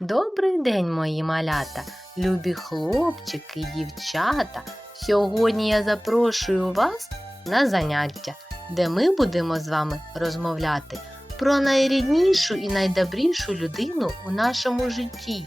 Добрий день, мої малята, любі хлопчики і дівчата. Сьогодні я запрошую вас на заняття, де ми будемо з вами розмовляти про найріднішу і найдобрішу людину у нашому житті.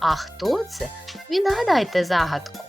А хто це? Відгадайте загадку.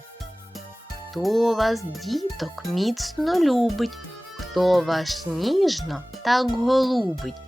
Хто вас, діток, міцно любить, хто вас ніжно так голубить,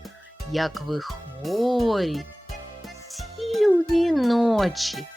як ви хворі, цілі ночі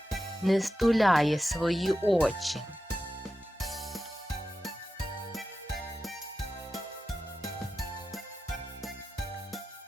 не стуляє свої очі.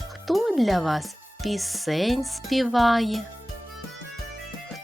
Хто для вас пісень співає?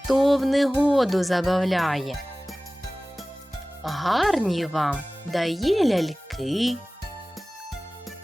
Хто в негоду забавляє? Гарні вам дає ляльки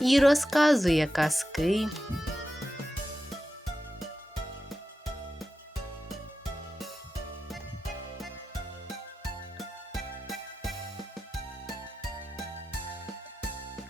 і розказує казки.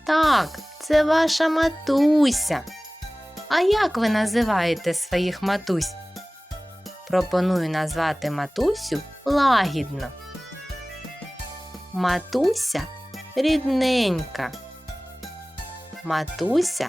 Так, це ваша матуся. А як ви називаєте своїх матусь? Пропоную назвати матусю лагідно. Матуся рідненька. Матуся,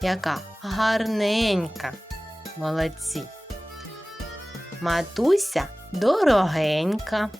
яка гарненька. Молодці. Матуся дорогенька.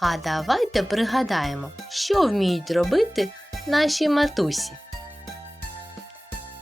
А давайте пригадаємо, що вміють робити наші матусі.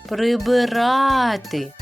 Прибирати.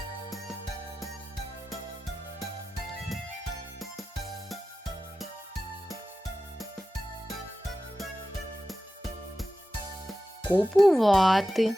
Купувати.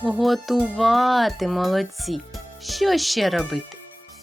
Готувати молодці. Що ще робити?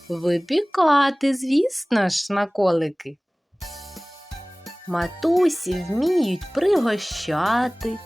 Випікати, звісно ж, смаколики. Матусі вміють пригощати,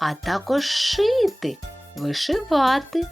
а також шити, вишивати.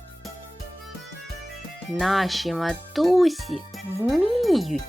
Наші матусі вміють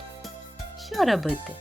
що робити?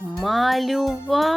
Малювати.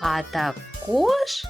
А також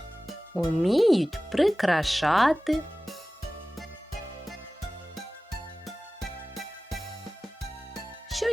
вміють прикрашати.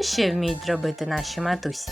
Ще вміють робити наші матусі?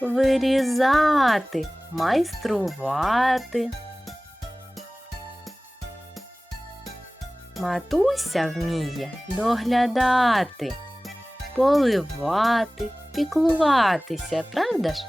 Вирізати, майструвати. Матуся вміє доглядати, поливати, піклуватися, правда ж?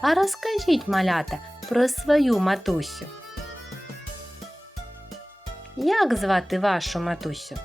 А розкажіть, малята, про свою матусю. Як звати вашу матусю?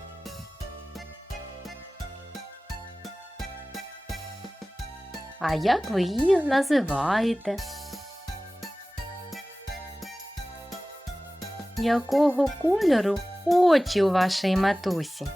А як ви її називаєте? Якого кольору очі у вашої матусі?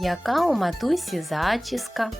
Яка у матусі зачіска?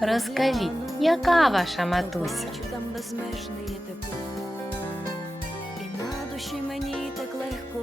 Розкажіть, яка ваша матуся?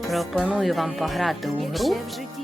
Пропоную вам пограти у гру,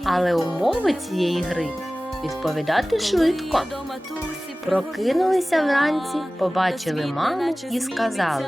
але умови цієї гри відповідати швидко. Прокинулися вранці, побачили маму і сказали.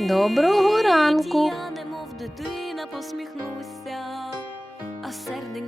Доброго ранку.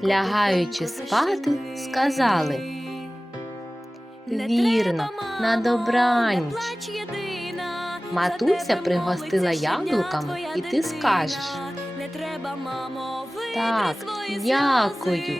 Лягаючи спати, сказали, Вірно, на добраніч. Матуся пригостила яблуками, і ти скажеш, Так, дякую.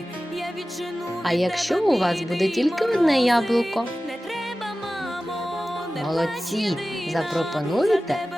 А якщо у вас буде тільки одне яблуко? Молодці, запропонуєте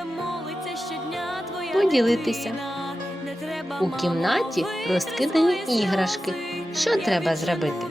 поділитися. У кімнаті розкидані іграшки. Що треба зробити?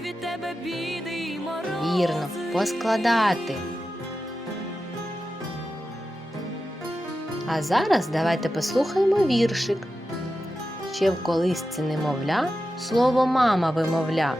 Вірно, поскладати. А зараз давайте послухаємо віршик. Ще в колисці немовля, слово мама вимовля,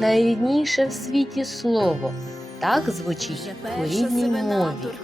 найрідніше в світі слово. Так звучить у рідній мові.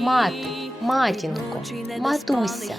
Мати, матінко, матуся.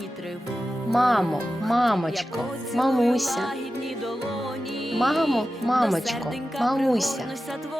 Мамо, мамочко, мамуся, мамо, мамочко, мамуся,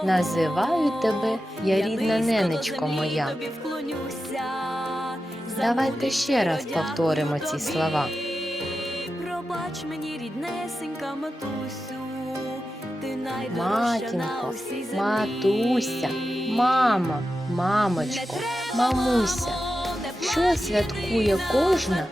називаю тебе, я рідна ненечко моя. Давайте ще раз повторимо ці слова. Пробач мені, ріднесенька матусю, Матінко, матуся, мама, мамочко, мамуся. Що святкує кожна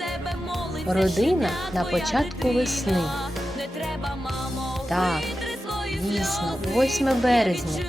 родина на початку весни? Так, дійсно, 8 березня.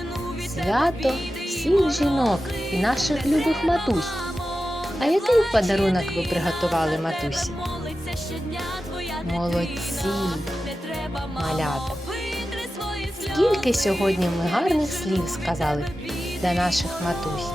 Свято всіх жінок і наших любих матусь. А який подарунок ви приготували матусі? Молодці, малята. Скільки сьогодні ми гарних слів сказали для наших матусь.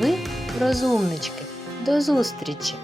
Ви розумнички. До зустрічі!